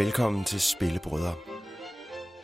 Velkommen til Spillebrødre.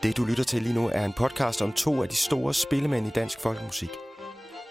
Det, du lytter til lige nu, er en podcast om to af de store spillemænd i dansk folkemusik.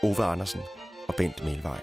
Ove Andersen og Bent Melvej.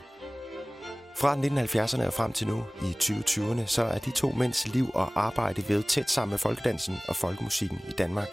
Fra 1970'erne og frem til nu, i 2020'erne, så er de to mænds liv og arbejde ved tæt sammen med folkedansen og folkemusikken i Danmark.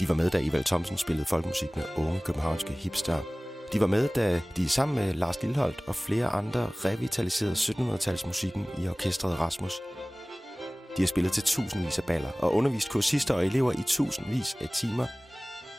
De var med, da Evald Thomsen spillede folkemusik med unge københavnske hipster. De var med, da de sammen med Lars Lilleholdt og flere andre revitaliserede 1700-talsmusikken i orkestret Rasmus – de har spillet til tusindvis af baller og undervist kursister og elever i tusindvis af timer.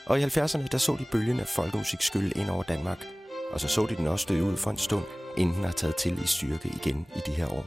Og i 70'erne, der så de bølgen af folkemusik skylle ind over Danmark. Og så så de den også dø ud for en stund, inden den har taget til i styrke igen i de her år.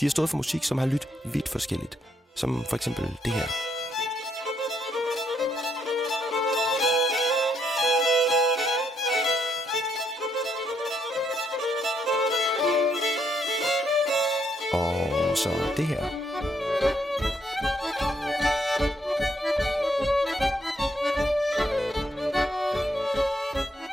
De har stået for musik, som har lyttet vidt forskelligt. Som for eksempel det her. Så det her.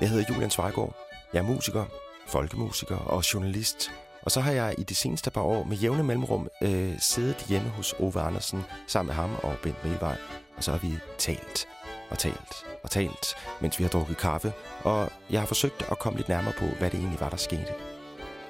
Jeg hedder Julian Svejgaard. Jeg er musiker, folkemusiker og journalist. Og så har jeg i de seneste par år med jævne mellemrum øh, siddet hjemme hos Ove Andersen sammen med ham og Bent Melvej. Og så har vi talt og talt og talt, mens vi har drukket kaffe. Og jeg har forsøgt at komme lidt nærmere på, hvad det egentlig var, der skete.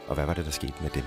Og hvad var det, der skete med dem?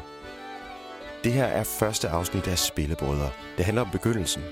Det her er første afsnit af Spillebrødre. Det handler om begyndelsen.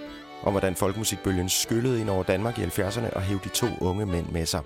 Om hvordan folkemusikbølgen skyllede ind over Danmark i 70'erne og hævde de to unge mænd med sig.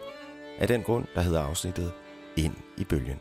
Af den grund, der hedder afsnittet Ind i bølgen.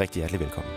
Rigtig hjertelig velkommen.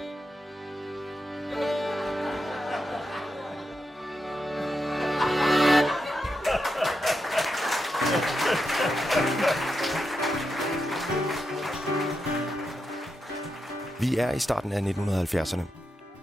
Vi er i starten af 1970'erne.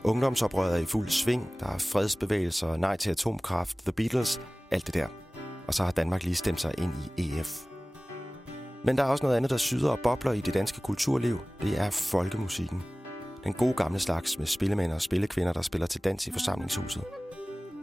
Ungdomsoprøret er i fuld sving. Der er fredsbevægelser, nej til atomkraft, The Beatles, alt det der. Og så har Danmark lige stemt sig ind i EF. Men der er også noget andet, der syder og bobler i det danske kulturliv. Det er folkemusikken. Den gode gamle slags med spillemænd og spillekvinder, der spiller til dans i forsamlingshuset.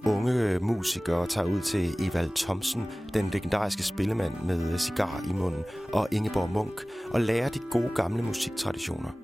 Unge musikere tager ud til Evald Thomsen, den legendariske spillemand med cigar i munden, og Ingeborg Munk, og lærer de gode gamle musiktraditioner.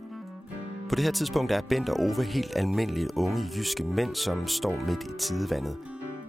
På det her tidspunkt er Bent og Ove helt almindelige unge jyske mænd, som står midt i tidevandet.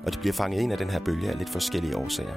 Og de bliver fanget ind af den her bølge af lidt forskellige årsager.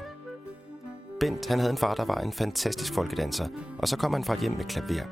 Bent han havde en far, der var en fantastisk folkedanser, og så kom han fra et hjem med klaver.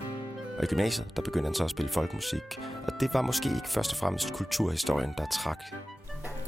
Og i gymnasiet, der begyndte han så at spille folkemusik, og det var måske ikke først og fremmest kulturhistorien, der trak.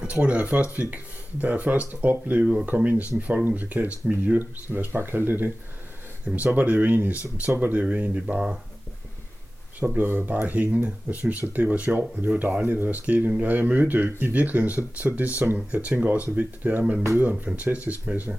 Jeg tror, da jeg først fik, da jeg først oplevede at komme ind i sådan et folkemusikalsk miljø, så lad os bare kalde det det, jamen så var det jo egentlig, så var det jo egentlig bare så blev jeg bare hængende. Jeg synes, at det var sjovt, og det var dejligt, at der skete. Ja, jeg mødte jo i virkeligheden, så, så det, som jeg tænker også er vigtigt, det er, at man møder en fantastisk masse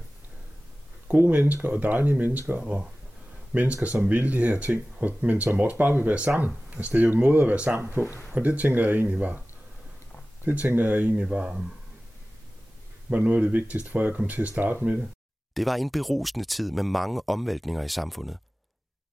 gode mennesker og dejlige mennesker, og mennesker, som vil de her ting, og, men som også bare vil være sammen. Altså, det er jo en måde at være sammen på, og det tænker jeg egentlig var, det tænker jeg egentlig var, var noget af det vigtigste, for at jeg kom til at starte med det. Det var en berusende tid med mange omvæltninger i samfundet.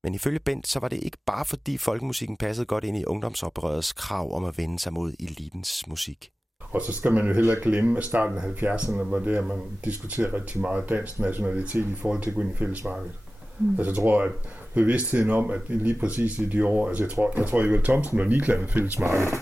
Men ifølge Bent, så var det ikke bare fordi folkemusikken passede godt ind i ungdomsoprørets krav om at vende sig mod elitens musik. Og så skal man jo heller glemme, at starten af 70'erne var det, at man diskuterer rigtig meget dansk nationalitet i forhold til at gå ind i fællesmarkedet. Mm. Altså jeg tror, at bevidstheden om, at lige præcis i de år, altså jeg tror, jeg tror Evald Thomsen var ligeglad med fællesmarkedet,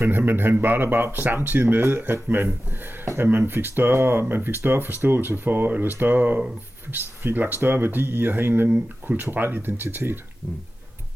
men, men han var der bare samtidig med, at man, at man fik større, man fik større forståelse for, eller større fik lagt større værdi i at have en eller anden kulturel identitet. Mm.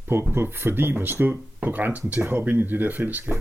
På, på, fordi man stod på grænsen til at hoppe ind i det der fællesskab.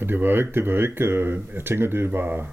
Og det var jo ikke, det var jo ikke øh, jeg tænker, det var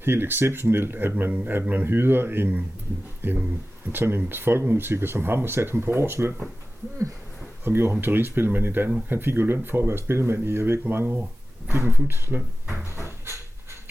helt exceptionelt, at man, at man hyder en, en, en sådan en folkemusiker som ham og satte ham på årsløn. Mm. Og gjorde ham til rigspillemand i Danmark. Han fik jo løn for at være spillemand i, jeg ved ikke hvor mange år. Fik en fuldtidsløn.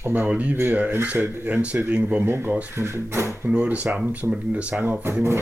Og man var lige ved at ansætte, ansætte Ingeborg Munk også, men det var noget af det samme, som den der sanger op fra himlen.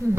Mm.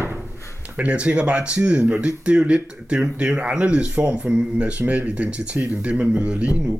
Men jeg tænker bare, at tiden, og det, det, er jo lidt, det er jo, det er jo en anderledes form for national identitet, end det man møder lige nu,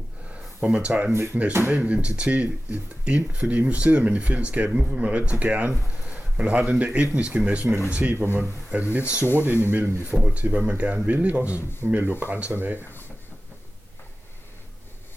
hvor man tager en national identitet ind, fordi nu sidder man i fællesskab, nu vil man rigtig gerne, man har den der etniske nationalitet, hvor man er lidt sort ind imellem i forhold til, hvad man gerne vil, ikke også? Mm. Med at lukke grænserne af.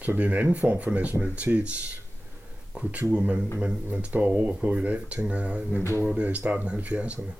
Så det er en anden form for nationalitetskultur, man, man, man står over på i dag, tænker jeg, end man gjorde der i starten af 70'erne.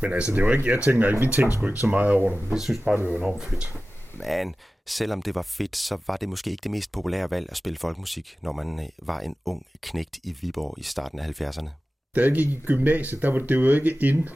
Men altså, det var ikke, jeg tænker ikke, vi tænkte sgu ikke så meget over det. Vi synes bare, det var enormt fedt. Men selvom det var fedt, så var det måske ikke det mest populære valg at spille folkemusik, når man øh, var en ung knægt i Viborg i starten af 70'erne. Da jeg gik i gymnasiet, der var det jo ikke ind.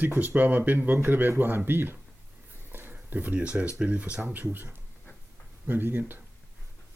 De kunne spørge mig, Ben, hvordan kan det være, at du har en bil? Det var fordi, jeg sad og spillede i forsamlingshuset med weekend.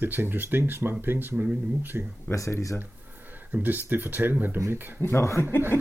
Jeg tjente jo stinks mange penge som almindelig musiker. Hvad sagde de så? Jamen, det, det fortalte man dem ikke. Nå.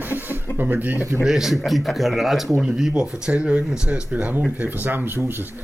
Når man gik i gymnasiet, gik på generalskolen i Viborg, fortalte jo ikke, man sad og spillede harmonika i forsamlingshuset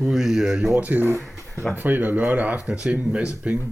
ude i uh, Hjortighed. Fredag og lørdag aften og tjente en masse penge.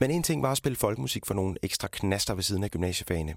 Men en ting var at spille folkemusik for nogle ekstra knaster ved siden af gymnasiefagene.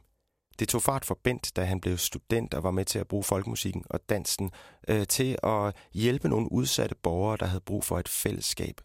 Det tog fart for Bent, da han blev student og var med til at bruge folkemusikken og dansen øh, til at hjælpe nogle udsatte borgere, der havde brug for et fællesskab.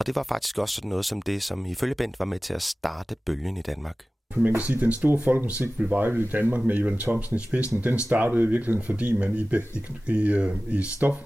Og det var faktisk også sådan noget som det, som ifølge Bent var med til at starte bølgen i Danmark. Man kan sige, at den store folkemusik revival i Danmark med Ivan Thomsen i spidsen, den startede i virkeligheden, fordi man i, i, i, øh, stof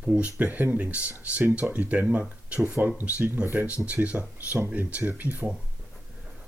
i stofbrugsbehandlingscenter i Danmark tog folkemusikken og dansen til sig som en terapiform.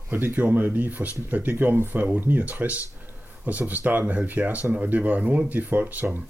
Og det gjorde man lige for, det gjorde man fra 869, og så fra starten af 70'erne, og det var nogle af de folk, som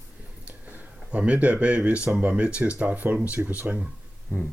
var med der bagved, som var med til at starte folkemusik hos Ringen. Hmm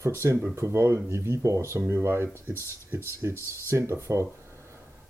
for eksempel på Volden i Viborg, som jo var et, et, et, et center for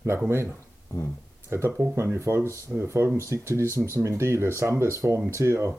narkomaner. Mm. Ja, der brugte man jo folkes, øh, folkemusik til ligesom som en del af samværsformen til at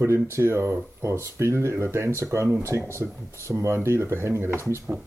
få dem til at, at spille eller danse og gøre nogle ting, så, som var en del af behandlingen af deres misbrug.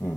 Mm.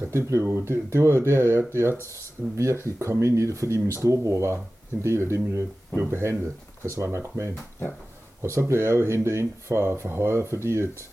Ja, det, blev, det, det var der, jeg, jeg virkelig kom ind i det, fordi min storebror var en del af det miljø, blev mm. behandlet, altså var narkoman. Ja. Og så blev jeg jo hentet ind fra, fra højre, fordi at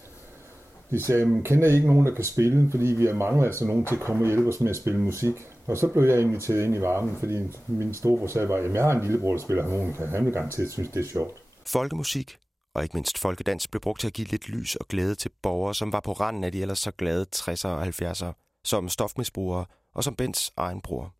de sagde, kender I ikke nogen, der kan spille? Fordi vi har manglet altså nogen til at komme og hjælpe os med at spille musik. Og så blev jeg inviteret ind i varmen, fordi min storebror sagde bare, at jeg har en lillebror, der spiller harmonika. Han vil garanteret synes, det er sjovt. Folkemusik og ikke mindst folkedans blev brugt til at give lidt lys og glæde til borgere, som var på randen af de ellers så glade 60'ere og 70'ere, som stofmisbrugere og som Bens egen bror.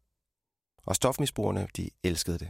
Og stofmisbrugerne, de elskede det.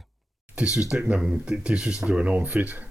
De synes, det, de, de synes, det var enormt fedt.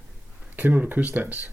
Kender du kystdans?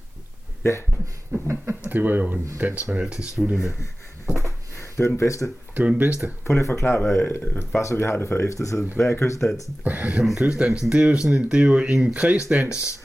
Ja. det var jo en dans, man altid sluttede med. Det var den bedste. Det var den bedste. Prøv lige at forklare, hvad, bare så vi har det for eftertiden. Hvad er kystdansen? Jamen kystdansen, det er jo, sådan en, det er jo en kredsdans,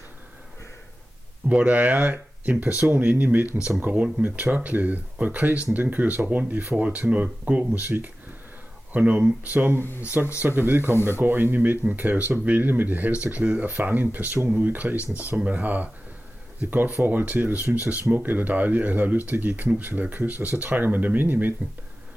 hvor der er en person inde i midten, som går rundt med tørklæde, og kredsen den kører sig rundt i forhold til noget god musik. Og når, så, så, så kan vedkommende, der går ind i midten, kan jo så vælge med det halsterklæde at fange en person ud i kredsen, som man har et godt forhold til, eller synes er smuk eller dejlig, eller har lyst til at give et knus eller et kys, og så trækker man dem ind i midten,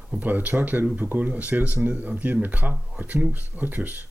og breder tørklædet ud på gulvet, og sætter sig ned og giver dem et kram, og et knus og et kys.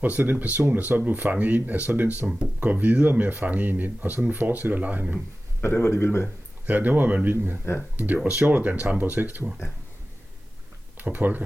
Og så den person, der så blev fanget ind, er så den, som går videre med at fange en ind, og så den fortsætter lejen. Og den var de vild med? Ja, det var man vild med. Ja. Men det var også sjovt at danse hamburg 6 tur. Ja. Og polka.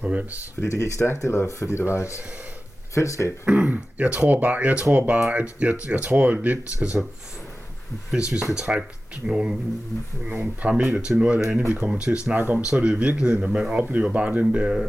Og vals. Fordi det gik stærkt, eller fordi det var et fællesskab? Jeg tror bare, jeg tror bare at jeg, jeg tror lidt, altså hvis vi skal trække nogle, nogle parametre til noget af det andet, vi kommer til at snakke om, så er det i virkeligheden, at man oplever bare den der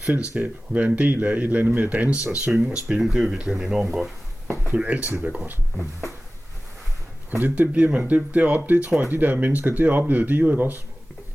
fællesskab, at være en del af et eller andet med at danse og synge og spille, det er jo virkelig enormt godt. Det vil altid være godt. Mm. Og det, det bliver man, det, det, op, det tror jeg, de der mennesker, det oplever de jo ikke også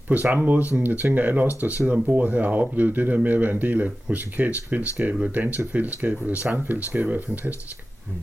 på samme måde som jeg tænker, alle os, der sidder ombord her, har oplevet det der med at være en del af et musikalsk fællesskab, eller dansefællesskab, eller sangfællesskab, er fantastisk. Mm.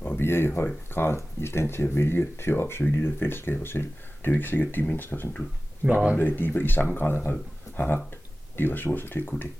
Og vi er i høj grad i stand til at vælge til at opsøge de der fællesskaber selv. Det er jo ikke sikkert, at de mennesker, som du Nej. de i samme grad har, har haft de ressourcer til at kunne det.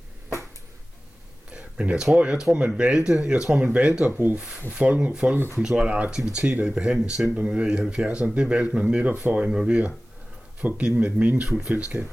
Men jeg tror, jeg tror, man valgte, jeg tror, man valgte at bruge folk, folkekulturelle aktiviteter i behandlingscentrene der i 70'erne. Det valgte man netop for at involvere for at give dem et meningsfuldt fællesskab.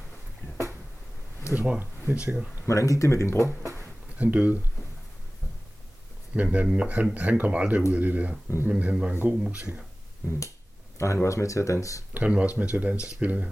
Det tror jeg, helt sikkert. Hvordan gik det med din bror? Han døde. Men han, han, han kom aldrig ud af det der. Mm. Men han var en god musiker. Mm. Og han var også med til at danse? Han var også med til at danse og spille, ja.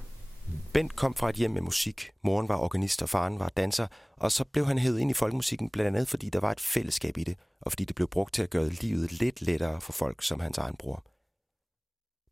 Bent kom fra et hjem med musik. Moren var organist, og faren var danser. Og så blev han hævet ind i folkemusikken, blandt andet fordi der var et fællesskab i det, og fordi det blev brugt til at gøre livet lidt lettere for folk som hans egen bror.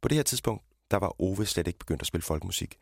På det her tidspunkt der var Ove slet ikke begyndt at spille folkemusik.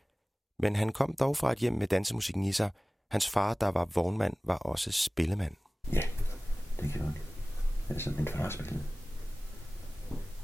Men han kom dog fra et hjem med dansemusikken i sig. Hans far, der var vognmand, var også spillemand. Ja, det gjorde han. Altså, min far spillede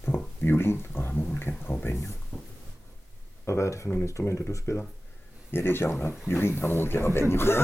på violin og harmonika og banjo. Og hvad er det for nogle instrumenter, du spiller? Ja, det er sjovt nok. Violinharmonika og banjeblæder.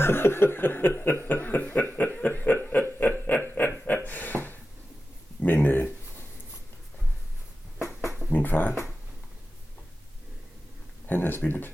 Men øh, min far, han havde spillet,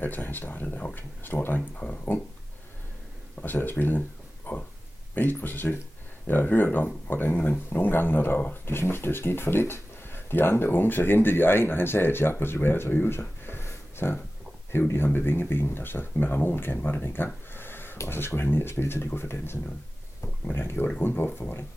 altså han startede da en stor dreng og ung, og så havde spillet og mest for sig selv. Jeg har hørt om, hvordan man nogle gange, når der var, de synes, det er sket for lidt, de andre unge, så hentede jeg en, og han sagde, at jeg var tilbage til og øve sig. Så hævde de ham med vingebenen, og så med harmonkan var det dengang. Og så skulle han ned og spille, så de kunne få danset noget. Men han gjorde det kun på opfordring.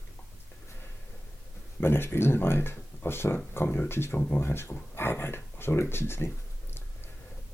Men han spillede meget, og så kom det jo et tidspunkt, hvor han skulle arbejde, og så var det ikke tid til det.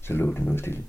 Så lå det noget stille.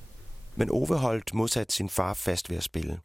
Men Ove holdt modsat sin far fast ved at spille.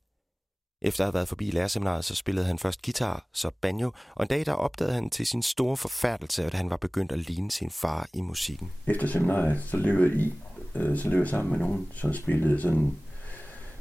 Efter at have været forbi lærerseminaret, så spillede han først guitar, så banjo, og en dag der opdagede han til sin store forfærdelse, at han var begyndt at ligne sin far i musikken. Efter seminaret, så løb jeg i, øh, så løb jeg sammen med nogen, som spillede sådan,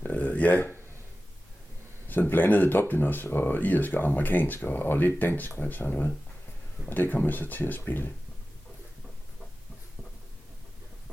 øh, ja, sådan blandede Dubliners og irsk og amerikansk og, og lidt dansk og sådan noget. Og det kom jeg så til at spille.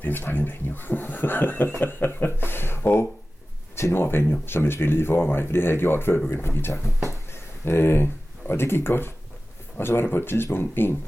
Hvem strengede banjo? og tenorbanjo, som jeg spillede i forvejen, for det havde jeg gjort, før jeg begyndte på guitar. Øh, og det gik godt. Og så var der på et tidspunkt en,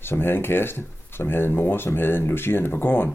som havde en kæreste, som havde en mor, som havde en logerende på gården,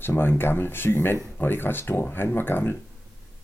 som var en gammel, syg mand, og ikke ret stor. Han var gammel,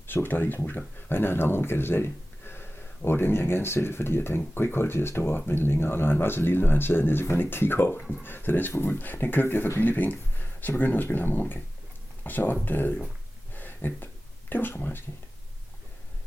så musker. Og han havde en harmonikasæt. Og dem ville han gerne sælge, fordi at den kunne ikke holde til at stå op med den længere. Og når han var så lille, når han sad nede, så kunne han ikke kigge over den. Så den skulle ud. Den købte jeg for billige penge. Så begyndte jeg at spille harmonika. Og så opdagede jeg jo, at det var sgu meget skidt.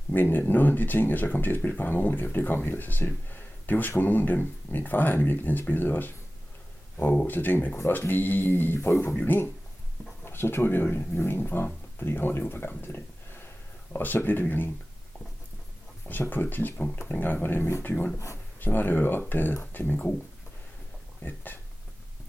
Men øh, nogle af de ting, jeg så kom til at spille på harmonika, det kom helt af sig selv, det var sgu nogle af dem, min far han i virkeligheden spillede også. Og så tænkte jeg, man kunne også lige prøve på violin. Og så tog vi jo violinen fra, fordi han var lidt for gammel til det. Og så blev det violin. Og så på et tidspunkt, dengang var det midt 20'erne, så var det jo opdaget til min gro, at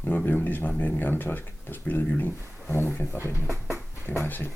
nu er blevet ligesom ham med den gamle tosk, der spillede violin, harmonika og banjo. Det var jeg selv.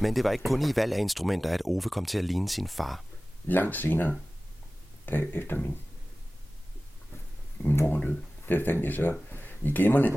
Men det var ikke kun i valg af instrumenter, at Ove kom til at ligne sin far. Langt senere, da efter min, min mor død, der fandt jeg så i gemmerne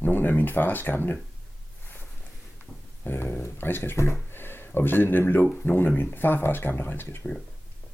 nogle af min fars gamle øh, regnskabsbøger. Og ved siden af dem lå nogle af min farfars gamle regnskabsbøger.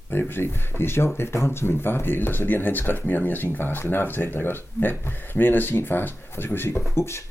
Og jeg kunne se, det er sjovt, efterhånden som min far bliver ældre, så lige han skrift mere og mere sin fars. Den har jeg fortalt dig også. Ja, mere end sin fars. Og så kunne jeg se, ups,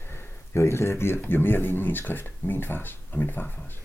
jo ældre jeg bliver, jo mere ligner min skrift min fars og min farfars.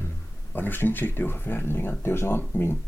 Mm. Og nu synes jeg ikke, det var forfærdeligt længere. Det var som om min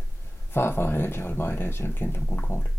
farfar havde altid holdt mig i dag, selvom jeg kendte ham kun kort.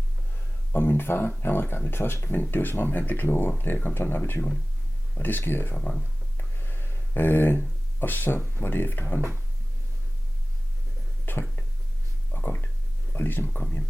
Og min far, han var gammel tosk, men det var som om han blev klogere, da jeg kom sådan op i 20'erne. Og det sker for mange. Øh, og så var det efterhånden trygt og godt og ligesom komme hjem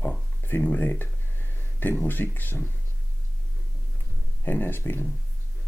og finde ud af, at den musik, som han havde spillet,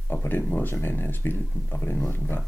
og på den måde, som han havde spillet den, og på den måde, den var,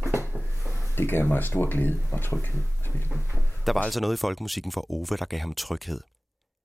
det gav mig stor glæde og tryghed at spille den. Der var altså noget i folkemusikken for Ove, der gav ham tryghed.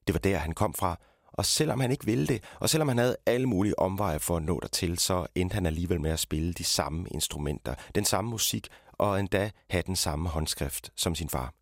Det var der, han kom fra, og selvom han ikke ville det, og selvom han havde alle mulige omveje for at nå dertil, så endte han alligevel med at spille de samme instrumenter, den samme musik, og endda have den samme håndskrift som sin far.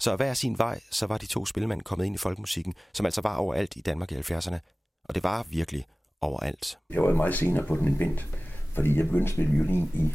Så hver sin vej, så var de to spillemænd kommet ind i folkemusikken, som altså var overalt i Danmark i 70'erne. Og det var virkelig overalt. Jeg var meget senere på den end Bent, fordi jeg begyndte at spille violin i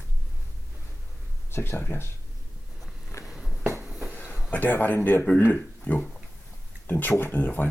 76. Og der var den der bølge jo, den tordnede frem.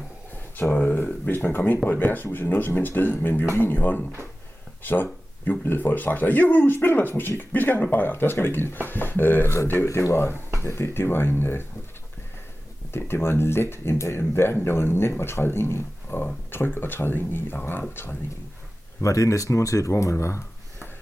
Så øh, hvis man kom ind på et værtshus eller noget som helst sted med en violin i hånden, så jublede folk straks, juhu, spillemandsmusik, vi skal have noget bajer, der skal vi give. Øh, altså, det, det, var, det, det, var en, øh, det, det var en let, en, øh, en verden, der var nem at træde ind i, og tryg at træde ind i, og rar at træde ind i. Var det næsten uanset, hvor man var?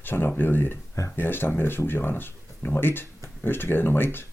Sådan oplevede jeg det. Ja. Jeg med hus i Randers. Nummer et. Østergade nummer et.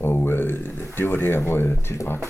Og øh, det var der, hvor jeg tilbragte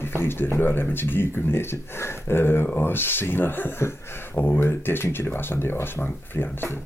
de fleste lørdage, mens jeg gik i gymnasiet, øh, og også senere. og øh, der synes jeg, det var sådan, det er også mange flere andre steder.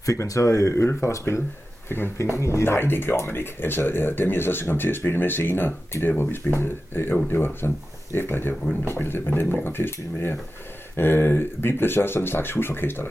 Fik man så øh, øl for at spille? Fik man penge i Nej, det gjorde man ikke. Altså, dem jeg så kom til at spille med senere, de der, hvor vi spillede, øh, jo, det var sådan, efter at jeg begyndte at spille det, men dem jeg kom til at spille med her, øh, vi blev så sådan en slags husorkester.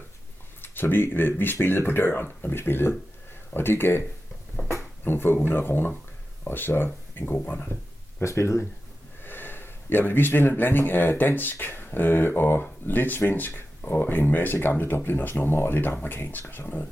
Så vi, vi spillede på døren, når vi spillede. Og det gav nogle få hundrede kroner, og så en god brænder. Hvad spillede I? Jamen, vi spillede en blanding af dansk øh, og lidt svensk, og en masse gamle Dubliners numre og lidt amerikansk og sådan noget.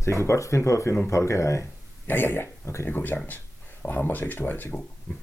Så I kunne godt finde på at finde nogle polkaer af? Ja, ja, ja. Okay. Det kunne vi sagtens. Og ham var seks, du altid god. Mm.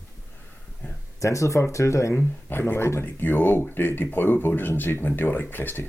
Ja. Dansede folk til derinde? Nej, det kunne man ikke. Jo, det, de prøvede på det sådan set, men det var der ikke plads til.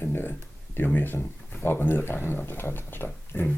Men øh, det var mere sådan op og ned ad gangen. Og da, da, da, da. Mm.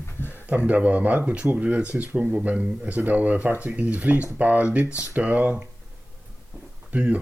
Jamen, der var meget kultur på det der tidspunkt, hvor man, altså der var faktisk i de fleste bare lidt større byer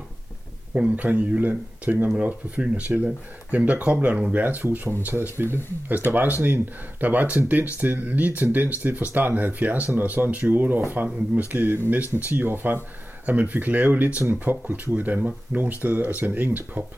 rundt omkring i Jylland, tænker man også på Fyn og Sjælland, jamen der kom der nogle værtshus, hvor man sad og spille. Altså der var sådan en, der var tendens til, lige tendens til fra starten af 70'erne og så en 7-8 år frem, måske næsten 10 år frem, at man fik lavet lidt sådan en popkultur i Danmark. Nogle steder, altså en engelsk pop.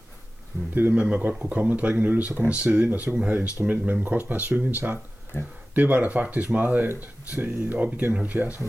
Mm. Det er det med, at man godt kunne komme og drikke en øl, så kunne man sidde ind, og så kunne man have et instrument, men man kunne også bare synge en sang. Ja. Det var der faktisk meget af til, op igennem 70'erne.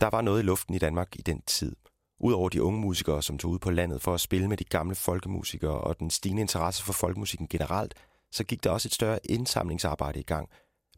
Der var noget i luften i Danmark i den tid. Udover de unge musikere, som tog ud på landet for at spille med de gamle folkemusikere og den stigende interesse for folkemusikken generelt, så gik der også et større indsamlingsarbejde i gang.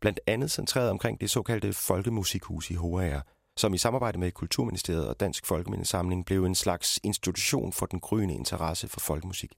Blandt andet centreret omkring det såkaldte Folkemusikhus i Hoager, som i samarbejde med Kulturministeriet og Dansk Folkemindesamling blev en slags institution for den gryende interesse for folkemusik.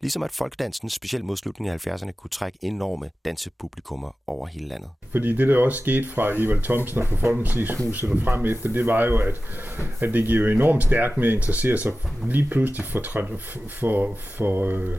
Ligesom at folkedansen, specielt mod slutningen af 70'erne, kunne trække enorme dansepublikummer over hele landet. Fordi det, der også skete fra Evald Thomsen og fra Folkemusikhuset og frem efter, det var jo, at, at det giver jo enormt stærkt med at interessere sig lige pludselig for, for, for, øh, for,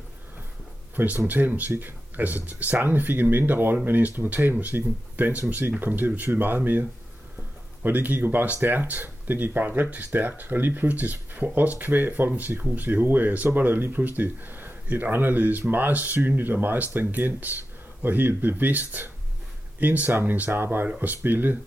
for instrumentalmusik. Altså, sangene fik en mindre rolle, men instrumentalmusikken, dansemusikken, kom til at betyde meget mere. Og det gik jo bare stærkt. Det gik bare rigtig stærkt. Og lige pludselig, også kvæg Folkemusikhus i HA, så var der lige pludselig et anderledes, meget synligt og meget stringent og helt bevidst indsamlingsarbejde og spille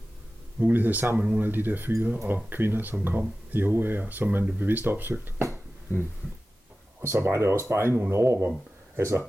muligheder sammen med nogle af de der fyre og kvinder, som kom i HA'er, som man bevidst opsøgte. Mm. Og så var det også bare i nogle år, hvor altså,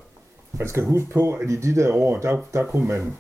man skal huske på, at i de der år, der, der kunne man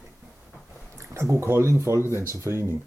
der kunne Kolding Folkedanserforening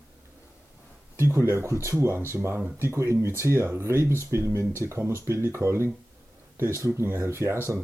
de kunne lave kulturarrangementer. De kunne invitere rebelspilmænd til at komme og spille i Kolding der i slutningen af 70'erne.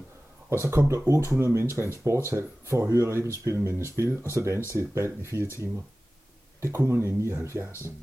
Og så kom der 800 mennesker i en sportshal for at høre rebelspilmændene spille, og så danse til et bal i fire timer. Det kunne man i 79. Mm.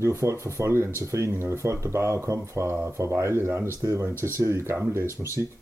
Det var folk fra Folkedansforeningen, eller folk, der bare kom fra, fra Vejle eller andre steder, var interesseret i gammeldags musik.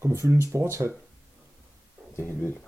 Kom og fylde en sportshal. Det er helt vildt.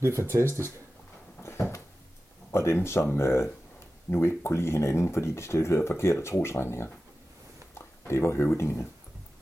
Det er fantastisk. Og dem, som øh, nu ikke kunne lide hinanden, fordi de støttede forkerte trosregninger, det var høvdingene.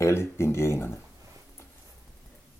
Alle indianerne.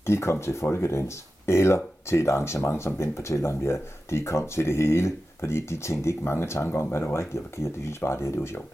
De kom til folkedans, eller til et arrangement, som Ben fortæller om det De kom til det hele, fordi de tænkte ikke mange tanker om, hvad der var rigtigt og forkert. De synes bare, at det her det var sjovt.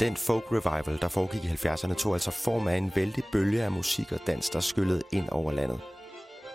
Den folk revival, der foregik i 70'erne, tog altså form af en vældig bølge af musik og dans, der skyllede ind over landet.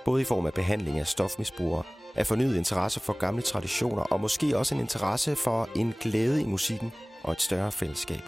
Både i form af behandling af stofmisbrugere af fornyet interesse for gamle traditioner, og måske også en interesse for en glæde i musikken og et større fællesskab.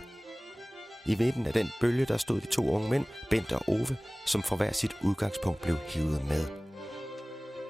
I midten af den bølge, der stod de to unge mænd, Bent og Ove, som fra hver sit udgangspunkt blev hivet med.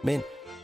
Men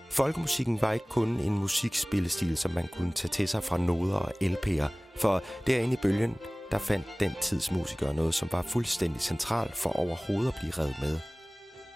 folkemusikken var ikke kun en musikspillestil, som man kunne tage til sig fra noder og LP'er, for derinde i bølgen, der fandt den tids musikere noget, som var fuldstændig centralt for overhovedet at blive revet med.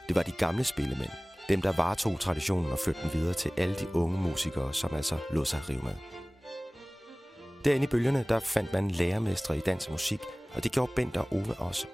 Det var de gamle spillemænd, dem, der varetog traditionen og førte den videre til alle de unge musikere, som altså lod sig rive med. Derinde i bølgerne, der fandt man lærermestre i dans og musik, og det gjorde Bent og Ove også.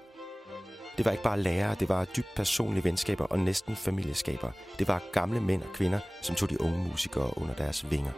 Det var ikke bare lærere, det var dybt personlige venskaber og næsten familieskaber. Det var gamle mænd og kvinder, som tog de unge musikere under deres vinger.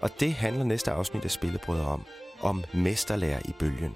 Og det handler næste afsnit af Spillebrødre om. Om mesterlærer i bølgen.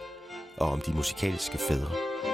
Og om de musikalske fædre.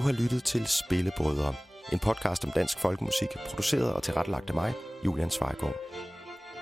Du har lyttet til Spillebrødre, en podcast om dansk folkemusik, produceret og tilrettelagt af mig, Julian Svejgaard.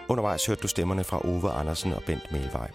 Undervejs hørte du stemmerne fra Ove Andersen og Bent Melvej.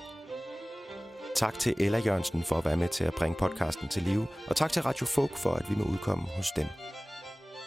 Tak til Ella Jørgensen for at være med til at bringe podcasten til live, og tak til Radio Folk for, at vi må udkomme hos dem.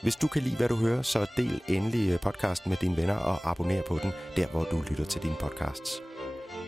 Hvis du kan lide, hvad du hører, så del endelig øh, podcasten med dine venner og abonner på den, der hvor du lytter til dine podcasts.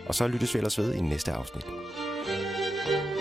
Og så lyttes vi ellers ved i næste afsnit. thank you